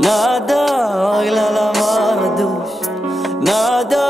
نادى لا لا ما ردوش نادى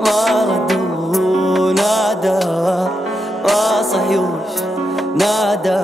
ما ردوا نادى ما صحيوش. نادى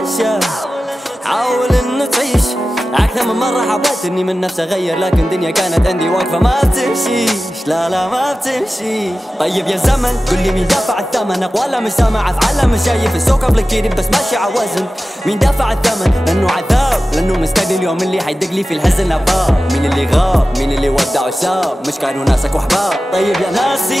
حاولت إني من نفسي أغير لكن الدنيا كانت عندي واقفة ما بتمشيش لا لا ما بتمشيش طيب يا زمن قول لي مين دفع الثمن؟ اقواله مش سامع افعاله مش شايف السوق كده بس ماشي على وزن. مين دفع الثمن؟ لأنه عذاب لأنه مستني اليوم اللي حيدق لي في الحزن اباب مين اللي غاب؟ مين اللي ودع وساب؟ مش كانوا ناسك وحباب. طيب يا ناسي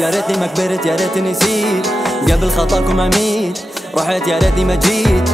يا, ريتني ما كبرت يا ريتني نسيت. قبل خطاكم عميد رحت يا ريتني ما جيت.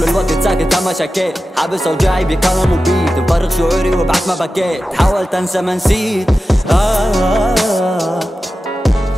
طول الوقت ساكت ما شكيت حابس أوجاعي بكلام وبيت مفرغ شعوري وبعد ما بكيت. حاولت أنسى ما نسيت. آه, آه, آه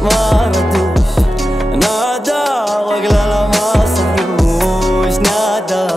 ما ردوش نادى واقلا لا ما صحيوش نادى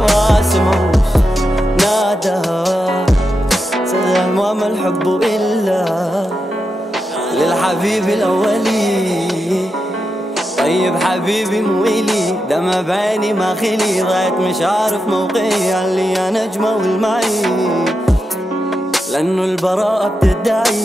ما سمعوش. نادى. صدق ما ما الحب إلا للحبيب الاولي طيب حبيبي مويلي ده ما بعيني ما خلي ضايت مش عارف موقعي اللي يا نجمة والمعي. لأنه البراءة بتدعي.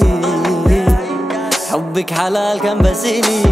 حبك حلال كان بسيلي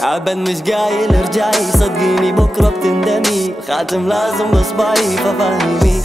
عبد مش قايل ارجعي. صدقيني بكرة بتندمي. خاتم لازم بصبعي ففهمي.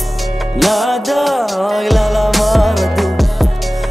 نادى لا لا ما ردوش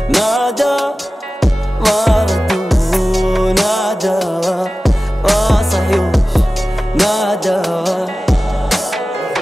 نادى ما ردوا نادى.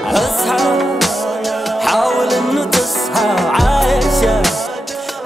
أصحى حاول إنه تصحى عايشة.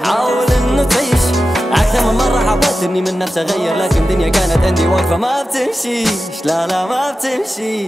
حاول إنه تعيش. أكثر من مرة حاولت إني من نفسي أغير لكن الدنيا كانت عندي واقفة ما بتمشيش لا لا ما بتمشي.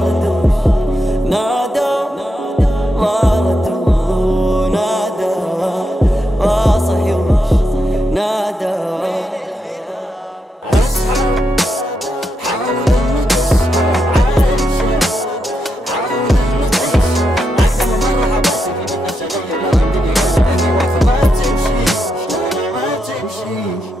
Ooh.